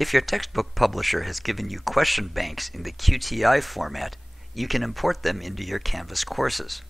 If your textbook publisher has given you question banks in the QTI format, you can import them into your Canvas courses.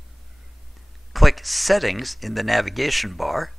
Click Settings in the navigation bar,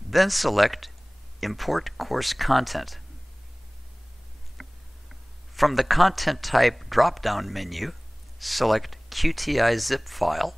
then select Import Course Content. From the Content Type drop-down menu, select QTI zip file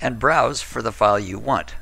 and browse for the file you want.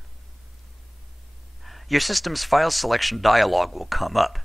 Your system's file selection dialog will come up.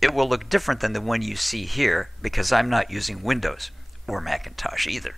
It will look different than the one you see here because I'm not using Windows or Macintosh either.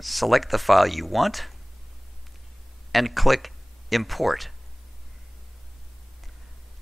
Select the file you want and click Import.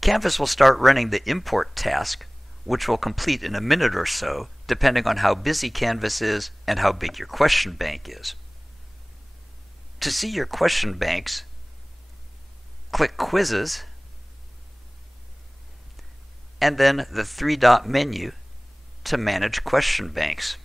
Canvas will start running the import task, which will complete in a minute or so, depending on how busy Canvas is and how big your question bank is. To see your question banks, click Quizzes, and then the three dot menu to manage question banks.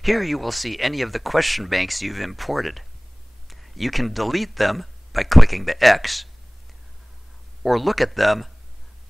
Here you will see any of the question banks you've imported. You can delete them by clicking the X, or look at them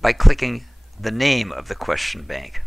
by clicking the name of the question bank.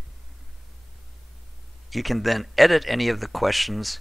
You can then edit any of the questions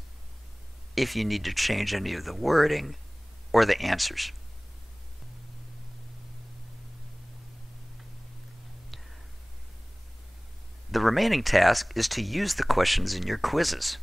if you need to change any of the wording or the answers. The remaining task is to use the questions in your quizzes.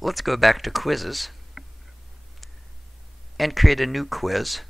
Let's go back to quizzes and create a new quiz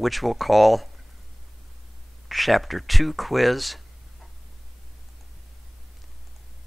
which we'll call chapter 2 quiz.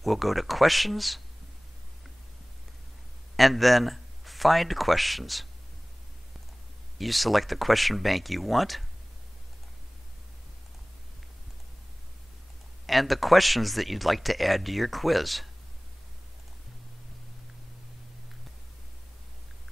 We'll go to questions and then find questions. You select the question bank you want and the questions that you'd like to add to your quiz.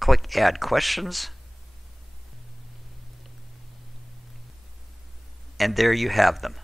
Click Add Questions. And there you have them.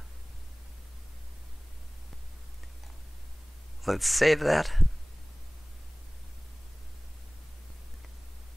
Let's save that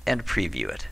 and preview it.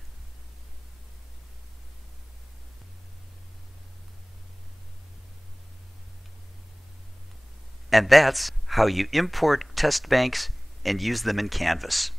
And that's how you import test banks and use them in Canvas.